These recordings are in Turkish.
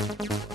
Ateşe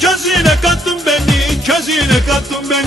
közüne kattın beni, közüne kattın beni.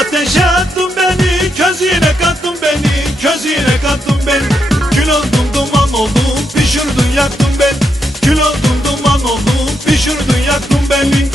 Ateşe attın beni, közüne kattın beni, közüne kattın beni. Kül oldum duman oldum, pişirdin yaktın beni. Kül oldum duman oldum, pişirdin yaktın beni.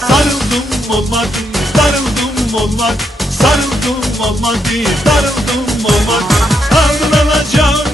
Sarıldım olmadı, darıldım olmadı, sarıldım olmadı, darıldım olmadı. Aldın alacağını,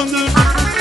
söndürdün.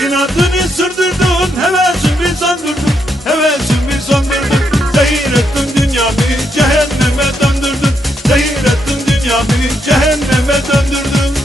İnadını sürdürdün, hevesimi söndürdün, hevesimi söndürdün. Zehir ettin dünyamı, cehenneme döndürdün. Zehir ettin dünyamı, cehenneme döndürdün.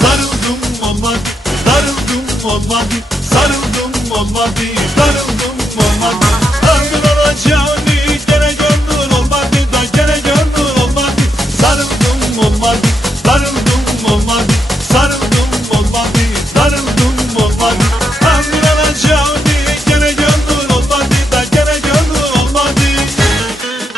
Sarıldım olmadı, darıldım olmadı, sarıldım olmadı,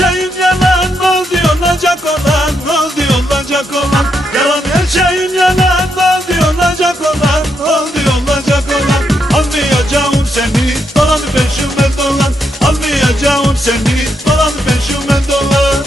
şeyin yalan oldu olacak olan oldu olacak olan. Yalan her şeyin yalan oldu olacak olan oldu olacak olan. Almayacağım seni dolan peşime dolan. Almayacağım seni dolan peşime dolan.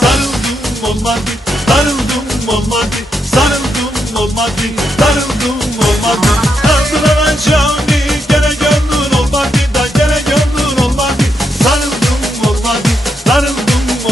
Sarıldım olmadı, darıldım olmadı, sarıldım olmadı, darıldım olmadı. Aldın alacağını,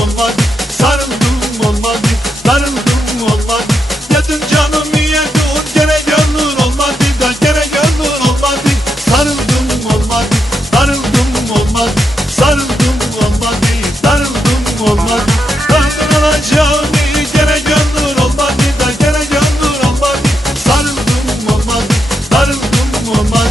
olmadı, sarıldım olmadı, darıldım olmadı. Yedin canımı yedin, gene gönlün olmadı da gene gönlün olmadı. Sarıldım olmadı, darıldım olmadı, sarıldım olmadı, darıldım olmadı. Aldın alacağını, gene gönlün olmadı da gene gönlün olmadı. Sarıldım olmadı, darıldım olmadı,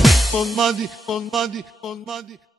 olmadı, olmadı, olmadı.